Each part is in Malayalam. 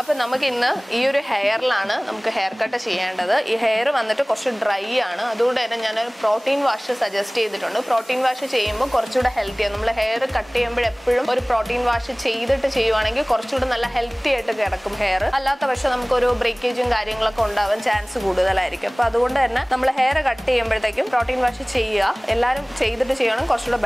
അപ്പൊ നമുക്ക് ഇന്ന് ഈ ഒരു ഹെയറിലാണ് നമുക്ക് ഹെയർ കട്ട് ചെയ്യേണ്ടത്. ഈ ഹെയർ വന്നിട്ട് കുറച്ച് ഡ്രൈ ആണ്. അതുകൊണ്ട് തന്നെ ഞാൻ പ്രോട്ടീൻ വാഷ് സജസ്റ്റ് ചെയ്തിട്ടുണ്ട്. പ്രോട്ടീൻ വാഷ് ചെയ്യുമ്പോൾ കുറച്ചുകൂടെ ഹെൽത്തി ആണ്. നമ്മൾ ഹെയർ കട്ട് ചെയ്യുമ്പോൾ എപ്പോഴും ഒരു പ്രോട്ടീൻ വാഷ് ചെയ്തിട്ട് ചെയ്യുവാണെങ്കിൽ കുറച്ചുകൂടെ നല്ല ഹെൽത്തി ആയിട്ട് കിടക്കും ഹെയർ അല്ലാത്ത പക്ഷെ നമുക്കൊരു ബ്രേക്കേജും കാര്യങ്ങളൊക്കെ ഉണ്ടാവാൻ ചാൻസ് കൂടുതലായിരിക്കും. അപ്പൊ അതുകൊണ്ട് തന്നെ നമ്മൾ ഹെയർ കട്ട് ചെയ്യുമ്പോഴത്തേക്കും പ്രോട്ടീൻ വാഷ് ചെയ്യുക. എല്ലാവരും ചെയ്തിട്ട് ചെയ്യണം. കുറച്ചുകൂടെ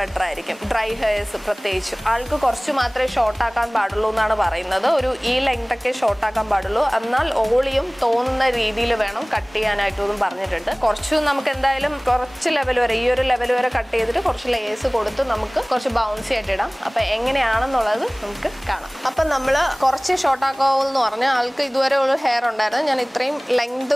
ബെറ്റർ ആയിരിക്കും. ഡ്രൈ ഹെയർസ് പ്രത്യേകിച്ച്. ആൾക്ക് കുറച്ച് മാത്രമേ ഷോർട്ട് ആക്കാൻ പാടുള്ളൂ എന്നാണ് പറയുന്നത്. ഒരു ഈ ലെങ്ത് ഒക്കെ ഷോർട്ട് ആക്കാൻ പാടുള്ളൂ. എന്നാൽ ഓളിയും തോന്നുന്ന രീതിയിൽ വേണം കട്ട് ചെയ്യാനായിട്ടൊന്നും പറഞ്ഞിട്ടുണ്ട്. കുറച്ച് നമുക്ക് എന്തായാലും കുറച്ച് ലെവൽ വരെ ഈ ഒരു ലെവൽ വരെ കട്ട് ചെയ്തിട്ട് കുറച്ച് ലേസ് കൊടുത്ത് നമുക്ക് കുറച്ച് ബൗൺസി ആയിട്ട് ഇടാം. അപ്പൊ എങ്ങനെയാണെന്നുള്ളത് നമുക്ക് കാണാം. അപ്പൊ നമ്മൾ കുറച്ച് ഷോർട്ടാക്കാവൂ എന്ന് പറഞ്ഞാൽ ആൾക്ക് ഇതുവരെ ഒരു ഹെയർ ഉണ്ടായിരുന്നു. ഞാൻ ഇത്രയും ലെങ്ത്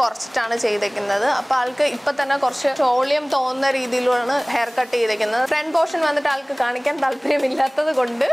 കുറച്ചിട്ടാണ് ചെയ്തേക്കുന്നത്. അപ്പൊ ആൾക്ക് ഇപ്പൊ തന്നെ കുറച്ച് ഓളിയം തോന്നുന്ന രീതിയിലാണ് ഹെയർ കട്ട് ചെയ്തേക്കുന്നത്. ഫ്രണ്ട് പോർഷൻ വന്നിട്ട് ആൾക്ക് കാണിക്കാൻ താല്പര്യമില്ലാത്തത് കൊണ്ട്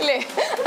അല്ലേ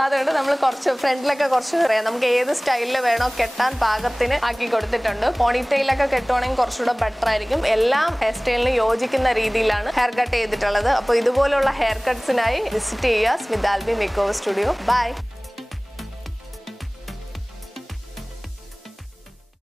അതുകൊണ്ട് നമ്മൾ കുറച്ച് ഫ്രണ്ടിലൊക്കെ കുറച്ച് പറയാം. നമുക്ക് ഏത് സ്റ്റൈലിൽ വേണോ കെട്ടാൻ പാകത്തിന് ആക്കി കൊടുത്തിട്ടുണ്ട്. പോണിറ്റെയിലൊക്കെ കെട്ടുവാണെങ്കിൽ കുറച്ചുകൂടെ ബെറ്റർ ആയിരിക്കും. എല്ലാം ഹെയർ സ്റ്റൈലിന് യോജിക്കുന്ന രീതിയിലാണ് ഹെയർ കട്ട് ചെയ്തിട്ടുള്ളത്. അപ്പോൾ ഇതുപോലുള്ള ഹെയർ കട്ട്സിനായി വിസിറ്റ് ചെയ്യുക. സ്മിതാൽബി മേക്ക് ഓവർ സ്റ്റുഡിയോ. ബൈ